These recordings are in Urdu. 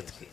صدقے۔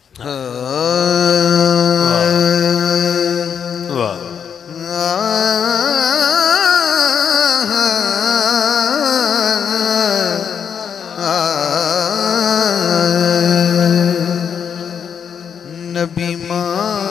نبی ماں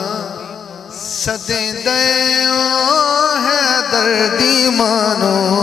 صدے دے ہے دردی مانو۔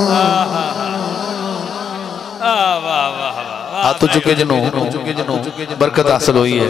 ہاتھ چکے جنو برکت حاصل ہوئی ہے۔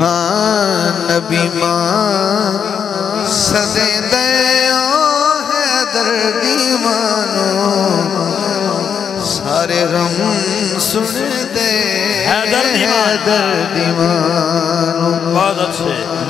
ہاں نبی ماں صدے دے ہے دردی مانو سارے غم سن دے حیدر دیوان۔ دردی مانو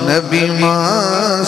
نبی ماں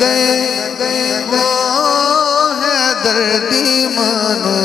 دے وہ ہے دردی مانو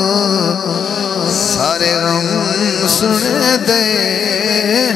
غم سن دے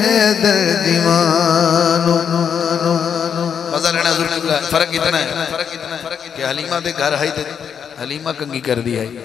ہے دردی مانو مزہ لینا ضرور فرق اتنا ہے کہ حلیمہ دے گھر آئی تے حلیمہ کنگی کر دی آئی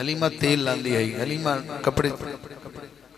حلیمہ تیل لان دی آئی حلیمہ کپڑے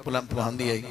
پہن دی آئی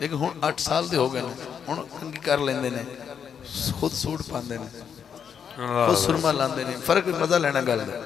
لیکن ہون اٹھ سال دے ہو گئے ہون کنگی کر لیندے نے۔ خود سوٹ پاندے نے۔ خود سرما لاندے نے۔ فرق مزہ لینا گل ہے۔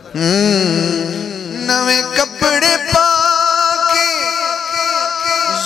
نویں کپڑے پا کے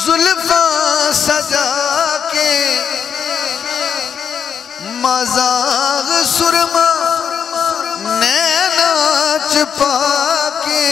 زلفاں سجا کے مزاغ سرما نینا چپا کے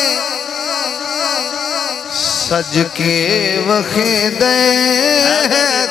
سج کے وخی دے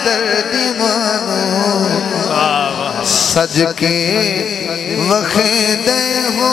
دردی مانو سج کے وخی دے ہو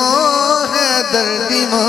ہے دردی مانو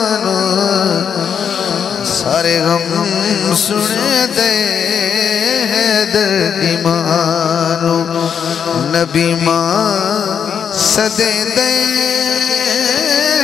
سنے دے حیدر ایمانو نبی ماں صدے دے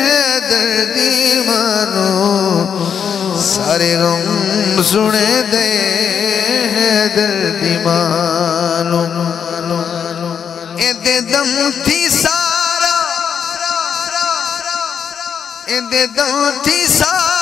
حیدر ایمانو سارے غم سنے دے حیدر ایمانو اے دم تھی سارا اے دم تھی سارا۔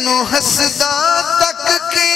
تینو ہسدا تک کے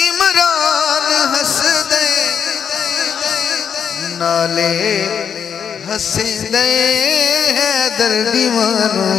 عمران ہس دے۔ نالے ہس دے حیدر دیوانو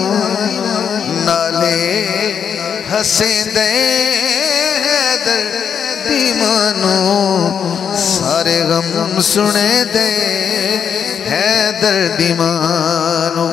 نالے ہس دے حیدر دیوانو سارے غم سنے دے حیدر دیوانو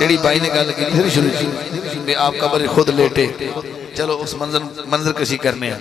ایڑی بائی نے کہا لگی پھر شروع شروع کہ آپ قبر خود لیٹے۔ چلو اس منظر منظر کشی کرنے۔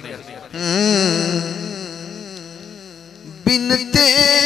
ہیں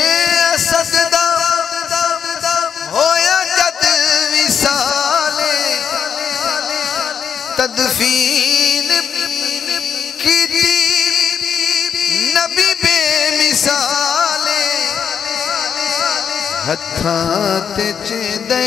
ہتھاں تے چیندے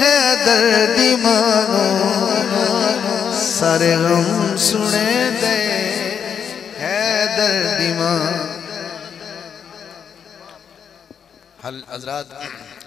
ہے دردی مانو۔ سارے غم سنے دے ہے دردی مانو۔ حل حضرات،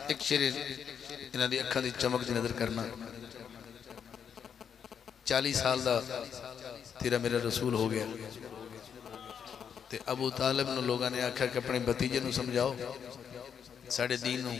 ایک شیر انہاں دی اکھاں دی چمک دی نظر کرنا۔ چالی سال دا تیرا میرا رسول ہو گیا۔ ابو طالب نو لوگاں نے آکھا کہ اپنے بتیجے نو سمجھاؤ۔ ساڑے دین نو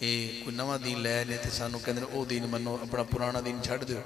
اے کوئی نواں دین لے نے تے سانو کہندے نے او دین منو اپنا پرانا دین چھڈ دیو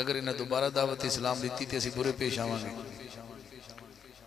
اگر انہاں دوبارہ دعوت اسلام دیتی تے اسی برے پیش آواں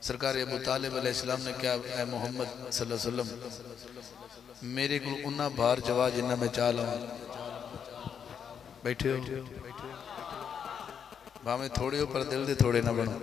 سرکار ابو طالب علیہ السلام نے کہا اے محمد صلی اللہ علیہ وسلم میرے کو انہا بھار جوا جنہ میں چاہ لاؤں بیٹھے ہو بھامیں تھوڑے ہو پر دل دے تھوڑے نہ بنو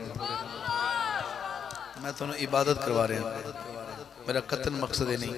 میں تو انہیں عبادت کروا رہے ہیں میرا قتل مقصد نہیں۔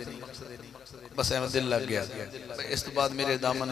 بس احمد دل لگ گیا۔ اس تو بعد میرے دامن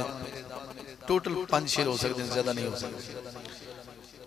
ٹوٹل پانچ شیر ہو سکتے ہیں، زیادہ نہیں ہو سکتے۔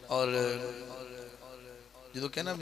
اور جدو کہنا،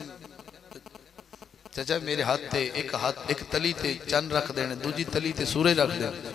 چچا، میرے ہاتھ تے ایک ہاتھ، ایک تلی تے چند رکھ دینے دوجی تلی تے سورج رکھ دینے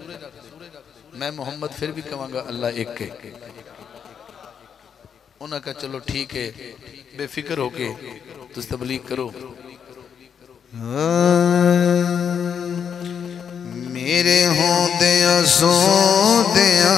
میں محمد پھر بھی کہاں گا، اللہ ایک کے۔ انہاں کہا، چلو ٹھیک ہے، بے فکر ہو کے تو تبلیغ کرو۔ میرے ہوں دیا سو دیا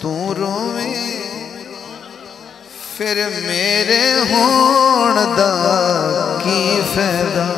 تو روے پھر میرے ہون دا کی فیدہ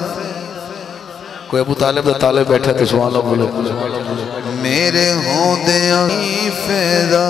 کوئی ابو طالب دا طالب بیٹھا کہ سبحان اللہ میرے ہوں دیا کی فیدہ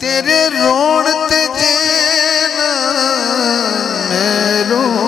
تیرے رون جینا میں رون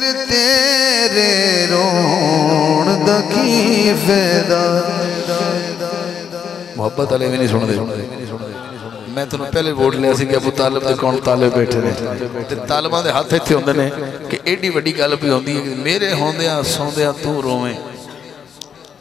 ਫਿਰ ਤੇਰੇ ਰੋਣ ਦਾ ਕੀ ਫਾਇਦਾ? ਮੁਹੱਬਤ ਵਾਲੇ ਵੀ ਨਹੀਂ ਸੁਣਦੇ। ਮੈਂ ਤੁਹਾਨੂੰ ਪਹਿਲੇ ਵੋਟ ਲਿਆ ਸੀ ਕਿ ਅਬੂ ਤਾਲਿਬ ਦੇ ਕੌਣ ਤਾਲਿਬ ਬੈਠੇ ਨੇ। ਤੇ ਤਾਲਿਬਾਂ ਦੇ ਹੱਥ ਇੱਥੇ ਹੁੰਦੇ ਨੇ ਕਿ ਐਡੀ ਵੱਡੀ ਗੱਲ ਵੀ ਹੁੰਦੀ ਹੈ ਕਿ ਮੇਰੇ ਹੁੰਦਿਆਂ, ਸੌਂਦਿਆਂ ਤੂੰ ਰੋਵੇਂ।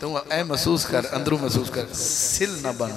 ਤੂੰ ਐ ਮਹਿਸੂਸ ਕਰ, ਅੰਦਰੋਂ ਮਹਿਸੂਸ ਕਰ, ਸਿਲ ਨਾ ਬਣ।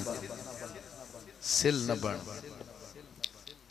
ਸਿਲ ਨਾ ਬਣ।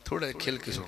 ਥੋੜਾ ਖਿਲ ਕੇ ਸੁਣ।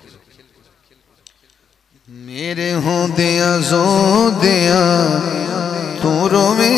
میرے ہوں دیا زو دیا تو روے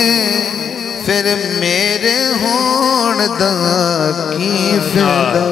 پھر میرے ہون دا کی فدا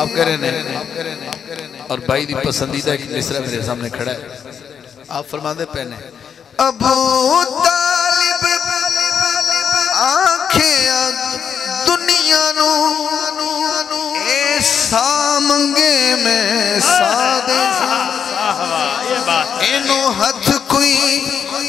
آپ کریں اور بھائی دی پسندیدہ ایک مصرہ میرے سامنے کھڑا ہے۔ آپ فرما دے پہنے ابو طالب آنکھیں دنیا نو اے سامنگے میں سامنگے ਇਹਨੂੰ ਹੱਥ ਕੋਈ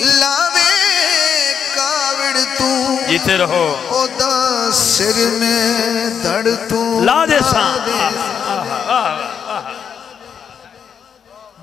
ਲਾਵੇ ਕਾਵੜ ਤੂੰ। ਜਿੱਥੇ ਰਹੋ। ਉਹਦਾ ਸਿਰ ਮੇ ਧੜ ਤੂੰ ਲਾ ਦੇ ਸਾਂ।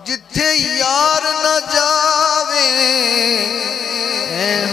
ਜਿੱਥੇ ਯਾਰ ਨਾ ਜਾਵੇ ਐ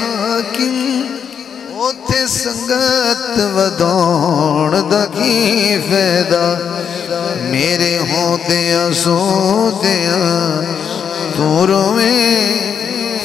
ਉਥੇ ਸੰਗਤ ਵਧਾਉਣ ਦਾ ਕੀ ਫਾਇਦਾ? ਮੇਰੇ ਹੋਂਦਿਆਂ ਸੋਦਿਆਂ میں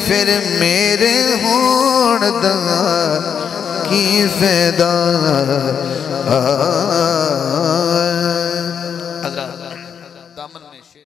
پھر میرے ہون دا کی فیدا